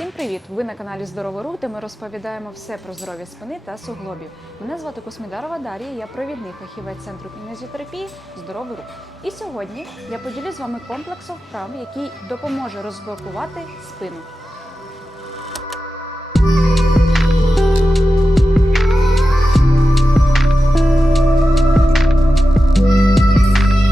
Всім привіт! Ви на каналі Здоровий рух, де ми розповідаємо все про здоров'я спини та суглобів. Мене звати Космідарова Дар'я, я провідний фахівець центру кінезіотерапії Здоровий рух. І сьогодні я поділюсь з вами комплексом вправ, який допоможе розблокувати спину.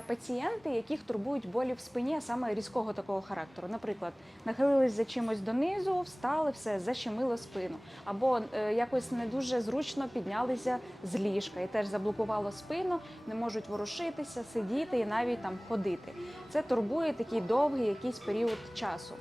Пацієнти, яких турбують болі в спині, а саме різкого такого характеру. Наприклад, нахилились за чимось донизу, встали, все защемило спину, або е, якось не дуже зручно піднялися з ліжка і теж заблокувало спину, не можуть ворушитися, сидіти і навіть там ходити. Це турбує такий довгий якийсь період часу.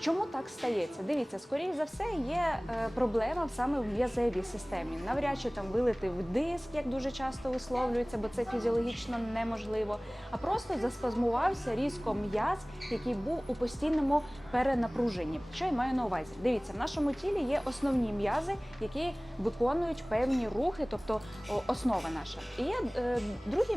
Чому так стається? Дивіться, скоріш за все, є е, проблема саме в м'язевій системі. Навряд чи там вилити в диск, як дуже часто висловлюється, бо це фізіологічно неможливо. А просто заспазмувався різко м'яз, який був у постійному перенапруженні. Що я маю на увазі? Дивіться, в нашому тілі є основні м'язи, які виконують певні рухи, тобто основа наша. І є е, другі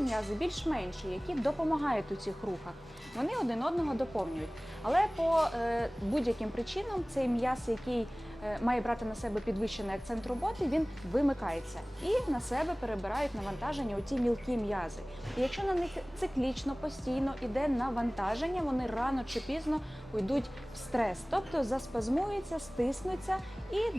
м'язи, більш менші, які допомагають у цих рухах. Вони один одного доповнюють. Але по е, будь-яким причинам цей м'яз, який е, має брати на себе підвищений акцент роботи, він вимикається і на себе перебирають навантаження оці мілкі м'язи. І якщо на них циклічно, постійно іде навантаження, вони рано чи пізно уйдуть в стрес, тобто заспазмуються, стиснуться і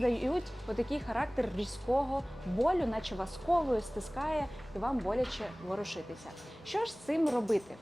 дають отакий характер різкого болю, наче вас сковує, стискає, і вам боляче ворушитися. Що ж з цим робити?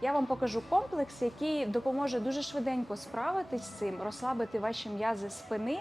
Я вам покажу комплекс, який допоможе дуже швиденько справитись з цим, розслабити ваші м'язи спини.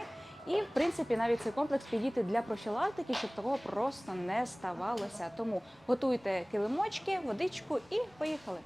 І, в принципі, навіть цей комплекс підійти для профілактики, щоб такого просто не ставалося. Тому готуйте килимочки, водичку і поїхали.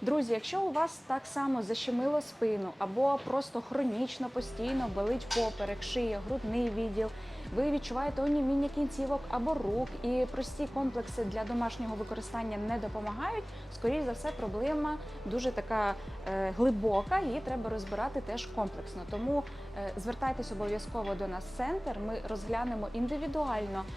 Друзі, якщо у вас так само защемило спину або просто хронічно постійно болить поперек, шия, грудний відділ, ви відчуваєте оніміння кінцівок або рук, і прості комплекси для домашнього використання не допомагають. Скоріше за все, проблема дуже така е, глибока, її треба розбирати теж комплексно. Тому е, звертайтесь обов'язково до нас в центр. Ми розглянемо індивідуально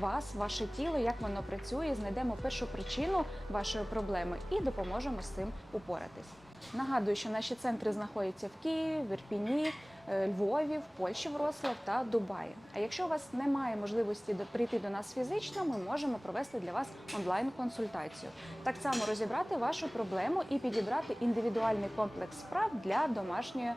вас, ваше тіло, як воно працює, знайдемо першу причину вашої проблеми і допоможемо з цим упоратись. Нагадую, що наші центри знаходяться в Києві, в Ірпіні, е, Львові, в Польщі, Вроцлав та Дубаї. А якщо у вас немає можливості прийти до нас фізично, ми можемо провести для вас онлайн-консультацію. Так само розібрати вашу проблему і підібрати індивідуальний комплекс справ для домашнього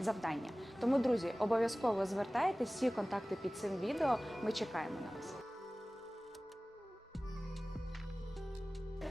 завдання. Тому, друзі, обов'язково звертайтесь, всі контакти під цим відео. Ми чекаємо на вас.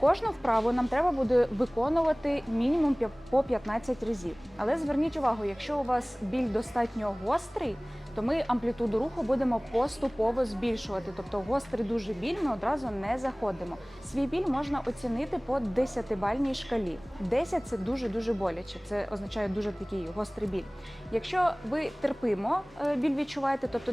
Кожну вправу нам треба буде виконувати мінімум по 15 разів. Але зверніть увагу, якщо у вас біль достатньо гострий, то ми амплітуду руху будемо поступово збільшувати. Тобто гострий дуже біль ми одразу не заходимо. Свій біль можна оцінити по 10-бальній шкалі. 10 – це дуже дуже боляче. Це означає дуже такий гострий біль. Якщо ви терпимо е, біль відчуваєте, тобто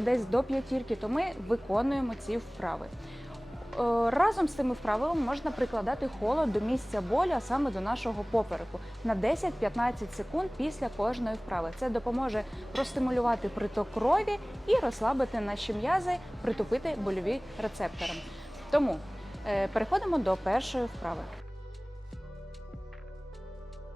десь до п'ятірки, то ми виконуємо ці вправи. Е, Разом з цими вправами можна прикладати холод до місця болю, а саме до нашого попереку на 10-15 секунд після кожної вправи. Це допоможе простимулювати приток крові і розслабити наші м'язи, притупити больові рецептори. Тому е, переходимо до першої вправи.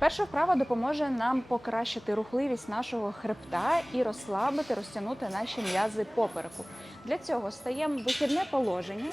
Перша вправа допоможе нам покращити рухливість нашого хребта і розслабити, розтягнути наші м'язи попереку. Для цього стаємо в вихідне положення.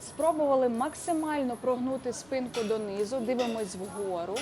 Спробували максимально прогнути спинку донизу, дивимось вгору.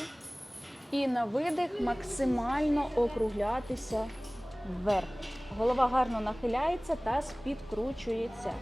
І на видих максимально округлятися вверх. Голова гарно нахиляється, таз підкручується.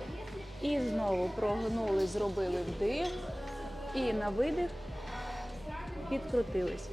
І знову прогнули, зробили вдих. І на видих підкрутились.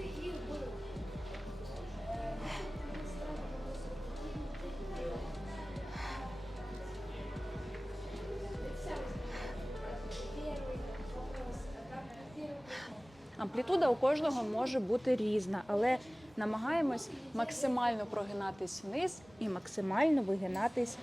Амплітуда у кожного може бути різна, але намагаємось максимально прогинатись вниз і максимально вигинатись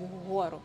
вгору.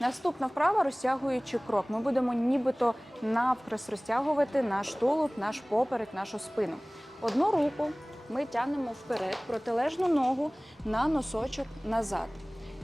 Наступна вправа розтягуючи крок. Ми будемо нібито навкрест розтягувати наш тулуб, наш поперек, нашу спину. Одну руку ми тягнемо вперед протилежну ногу на носочок назад.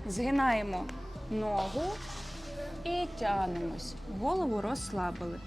Згинаємо ногу і тягнемось. Голову розслабили.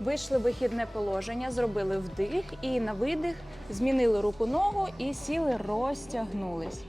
Вийшли вихідне положення, зробили вдих і на видих змінили руку ногу і сіли, розтягнулись.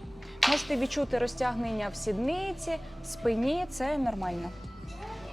Можете відчути розтягнення в сідниці, в спині, це нормально.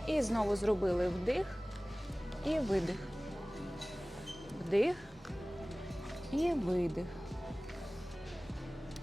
І знову зробили вдих і видих. Вдих і видих.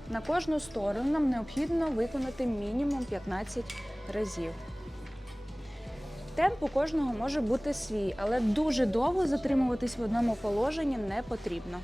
На кожну сторону нам необхідно виконати мінімум 15 разів. Темп у кожного може бути свій, але дуже довго затримуватись в одному положенні не потрібно.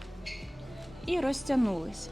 І розтягнулись.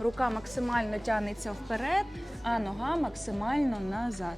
Рука максимально тягнеться вперед, а нога максимально назад.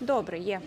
Добре, є.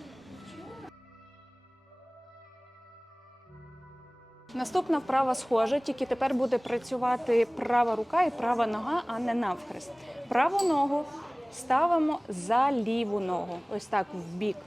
Наступна вправа схожа, тільки тепер буде працювати права рука і права нога, а не навхрест. Праву ногу ставимо за ліву ногу, ось так в бік.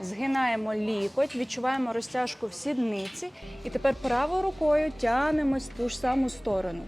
Згинаємо лікоть, відчуваємо розтяжку в сідниці, і тепер правою рукою тягнемось в ту ж саму сторону.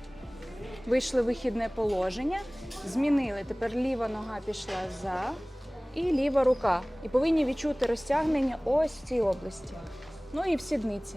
Вийшли в вихідне положення, змінили. Тепер ліва нога пішла за і ліва рука. І повинні відчути розтягнення ось в цій області. Ну і в сідниці.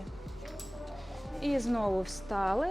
І знову встали,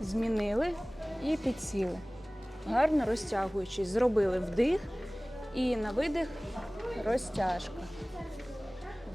змінили і підсіли. Гарно розтягуючись, зробили вдих і на видих розтяжка.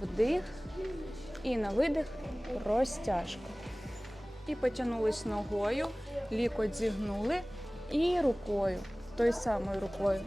Вдих і на видих розтяжка. І потягнулись ногою, лікоть зігнули і рукою, тою самою рукою.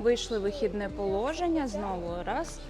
Вийшли в вихідне положення, знову раз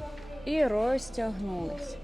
і розтягнулись.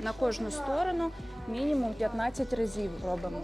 На кожну сторону мінімум 15 разів робимо.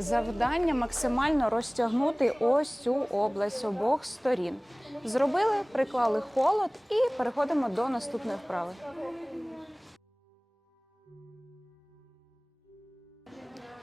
Завдання максимально розтягнути ось цю область обох сторін. Зробили, приклали холод і переходимо до наступної вправи.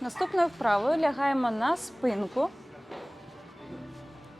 Наступною вправою лягаємо на спинку,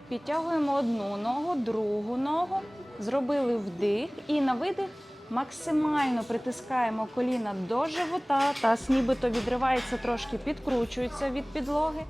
підтягуємо одну ногу, другу ногу, зробили вдих і на видих максимально притискаємо коліна до живота, таз нібито відривається трошки, підкручується від підлоги.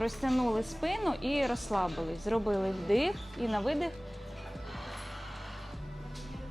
Розтягнули спину і розслабились. Зробили вдих і на видих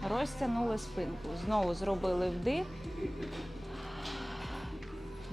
розтягнули спинку. Знову зробили вдих,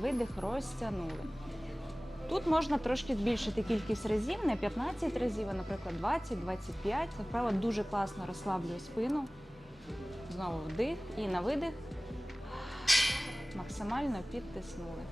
видих, розтягнули. Тут можна трошки збільшити кількість разів, не 15 разів, а, наприклад, 20-25. Це вправа дуже класно розслаблює спину. Знову вдих і на видих максимально підтиснули.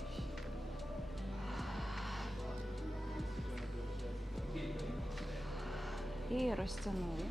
І розтягнули.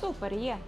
Супер, є.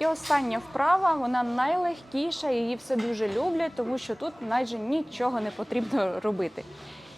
І остання вправа, вона найлегкіша, її все дуже люблять, тому що тут майже нічого не потрібно робити.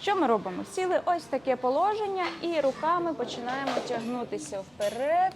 Що ми робимо? Сіли ось таке положення і руками починаємо тягнутися вперед.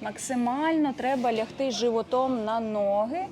Максимально треба лягти животом на ноги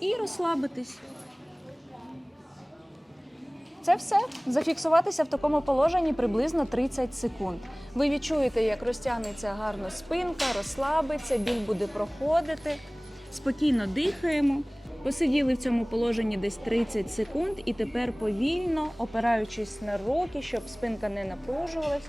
і розслабитись. Це все. Зафіксуватися в такому положенні приблизно 30 секунд. Ви відчуєте, як розтягнеться гарно спинка, розслабиться, біль буде проходити. Спокійно дихаємо. Посиділи в цьому положенні десь 30 секунд, і тепер повільно, опираючись на руки, щоб спинка не напружувалась,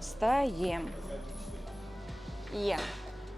встаємо. Є.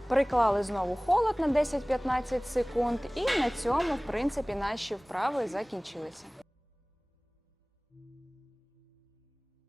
Приклали знову холод на 10-15 секунд, і на цьому, в принципі, наші вправи закінчилися.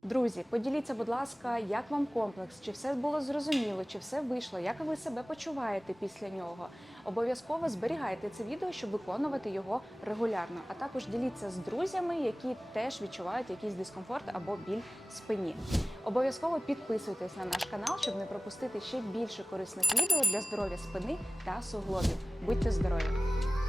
Друзі, поділіться, будь ласка, як вам комплекс, чи все було зрозуміло, чи все вийшло, як ви себе почуваєте після нього. Обов'язково зберігайте це відео, щоб виконувати його регулярно. А також діліться з друзями, які теж відчувають якийсь дискомфорт або біль в спині. Обов'язково підписуйтесь на наш канал, щоб не пропустити ще більше корисних відео для здоров'я спини та суглобів. Будьте здорові!